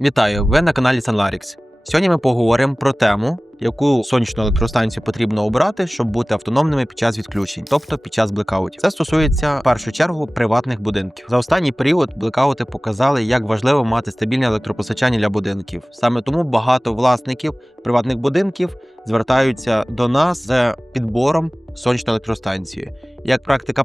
Вітаю! Ви на каналі Sunlarix. Сьогодні ми поговоримо про тему, яку сонячну електростанцію потрібно обрати, щоб бути автономними під час відключень, тобто під час блекаутів. Це стосується в першу чергу приватних будинків. За останній період блекаути показали, як важливо мати стабільне електропостачання для будинків. Саме тому багато власників приватних будинків звертаються до нас з підбором сонячної електростанції. Як практика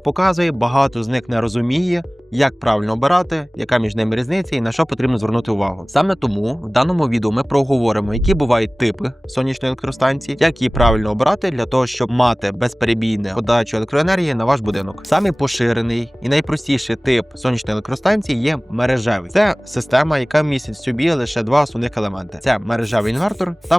показує, багато з них не розуміє, як правильно обирати, яка між ними різниця і на що потрібно звернути увагу. Саме тому в даному відео ми проговоримо, які бувають типи сонячної електростанції, як її правильно обирати для того, щоб мати безперебійну подачу електроенергії на ваш будинок. Самий поширений і найпростіший тип сонячної електростанції є мережевий. Це система, яка містить в собі лише два основних елементи: це мережевий інвертор та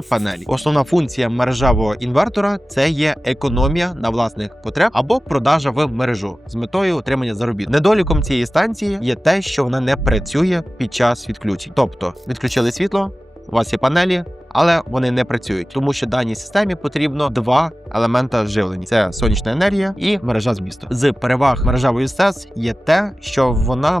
панелі. Основна функція мережевого інвертора це є економія на власних потреб або продажа в мережу з метою отримання заробітку. Недоліком цієї станції є те, що вона не працює під час відключень. Тобто відключили світло, у вас є панелі. Але вони не працюють, тому що даній системі потрібно два елемента живлення: це сонячна енергія і мережа змісту. З переваг мережевої СЕС є те, що вона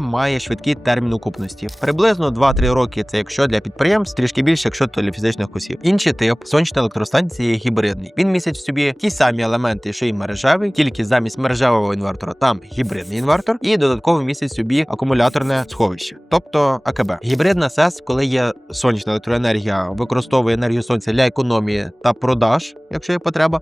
має швидкий термін окупності. Приблизно 2-3 роки. Це якщо для підприємств, трішки більше, якщо то для фізичних осіб. Інший тип сонячної електростанції є гібридний. Він містить в собі ті самі елементи, що й мережевий, тільки замість мережевого інвертора там гібридний інвертор, і додатково містить в собі акумуляторне сховище, тобто АКБ. Гібридна СЕС, коли є сонячна електроенергія, використовує енергію сонця для економії та продаж, якщо є потреба,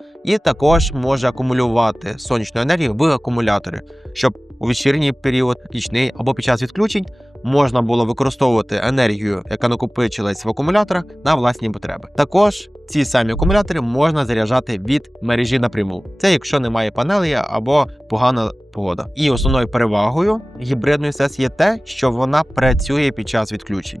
і також може акумулювати сонячну енергію в акумулятори, щоб у вечірній період, нічний або під час відключень можна було використовувати енергію, яка накопичилась в акумуляторах, на власні потреби. Також ці самі акумулятори можна заряджати від мережі напряму. Це якщо немає панелі або погана погода. І основною перевагою гібридної СЕС є те, що вона працює під час відключень.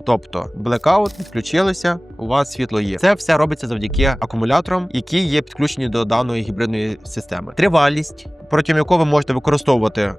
Тобто блекаут відключилися, у вас світло є. Це все робиться завдяки акумуляторам, які є підключені до даної гібридної системи. Тривалість, протягом якої ви можете використовувати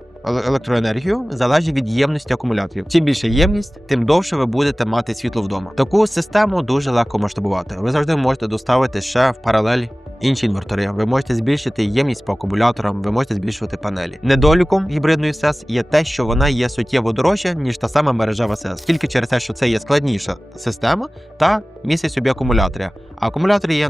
електроенергію, залежить від ємності акумуляторів. Чим більше ємність, тим довше ви будете мати світло вдома. Таку систему дуже легко масштабувати. Ви завжди можете доставити ще в паралель інші інвертори. Ви можете збільшити ємність по акумуляторам, ви можете збільшувати панелі. Недоліком гібридної СЕС є те, що вона є суттєво дорожча, ніж та сама мережева СЕС. Тільки через те, що це є складніша система та містить собі акумулятори. А акумулятори є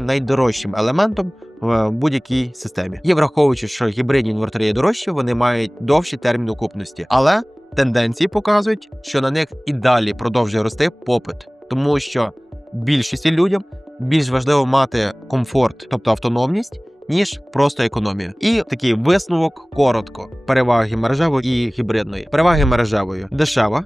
найдорожчим елементом в будь-якій системі. І враховуючи, що гібридні інвертори є дорожчі, вони мають довший термін окупності. Але тенденції показують, що на них і далі продовжує рости попит, тому що більшості людям більш важливо мати комфорт, тобто автономність. Ніж просто економію. І такий висновок коротко: переваги мережевої і гібридної. Переваги мережевої дешева,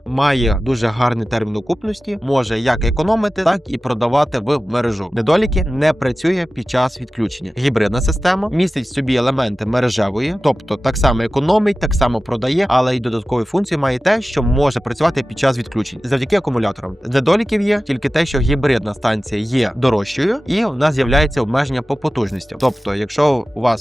має дуже гарний термін окупності, може як економити, так і продавати в мережу. Недоліки не працює під час відключення. Гібридна система містить собі елементи мережевої, тобто так само економить, так само продає, але й додаткові функції має те, що може працювати під час відключень завдяки акумуляторам. Недоліків є тільки те, що гібридна станція є дорожчою, і в нас з'являється обмеження по потужності. Тобто, якщо у вас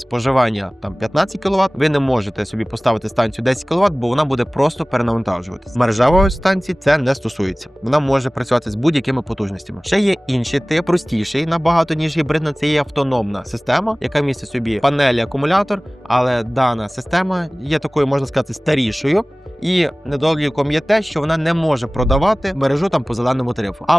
споживання там 15 кВт, ви не можете собі поставити станцію 10 кВт, бо вона буде просто перенавантажуватися. Мережевої станції це не стосується. Вона може працювати з будь-якими потужностями. Ще є інший тип, простіший набагато ніж гібридна. Це є автономна система, яка містить собі панелі, акумулятор, але дана система є такою, можна сказати, старішою. І недоліком є те, що вона не може продавати мережу там по зеленому тарифу, а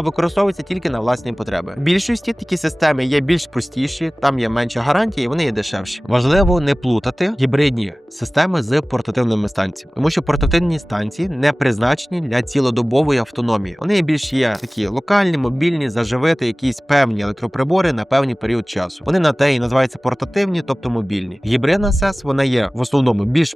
використовується тільки на власні потреби. В більшості такі системи є більш простіші, там є менше гарантії, вони є дешевші. Важливо не плутати гібридні системи з портативними станціями, тому що портативні станції не призначені для цілодобової автономії. Вони більш є такі локальні, мобільні, заживити якісь певні електроприбори на певний період часу. Вони на те і називаються портативні, тобто мобільні. Гібридна СЕС вона є в основному більш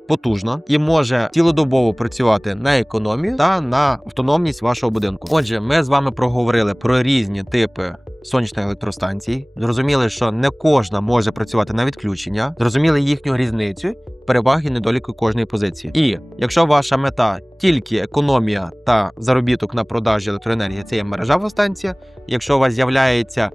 потужна і може цілодобово працювати на економію та на автономність вашого будинку. Отже, ми з вами проговорили про різні типи. Сонячних електростанцій зрозуміли, що не кожна може працювати на відключення, зрозуміли їхню різницю, переваги, недоліки кожної позиції. І якщо ваша мета тільки економія та заробіток на продажі електроенергії, це є мережева станція. Якщо у вас з'являється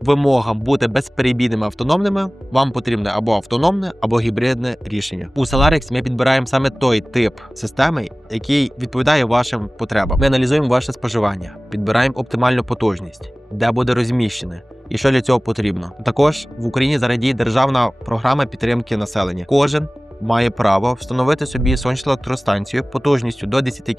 вимога бути безперебійними автономними, вам потрібне або автономне, або гібридне рішення. У Solarix ми підбираємо саме той тип системи, який відповідає вашим потребам. Ми аналізуємо ваше споживання, підбираємо оптимальну потужність, де буде розміщене. І що для цього потрібно? Також в Україні зараз діє державна програма підтримки населення. Кожен має право встановити собі сонячну електростанцію потужністю до 10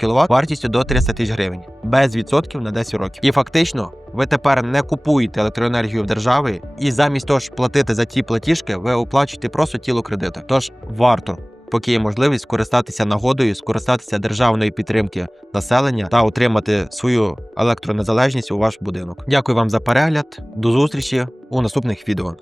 кВт, вартістю до 300 тисяч гривень, без відсотків на 10 років. І фактично, ви тепер не купуєте електроенергію в держави, і замість того, щоб платити за ті платіжки, ви оплачуєте просто тіло кредиту. Тож варто. Поки є можливість скористатися нагодою, скористатися державної підтримки населення та отримати свою електронезалежність у ваш будинок. Дякую вам за перегляд. До зустрічі у наступних відео.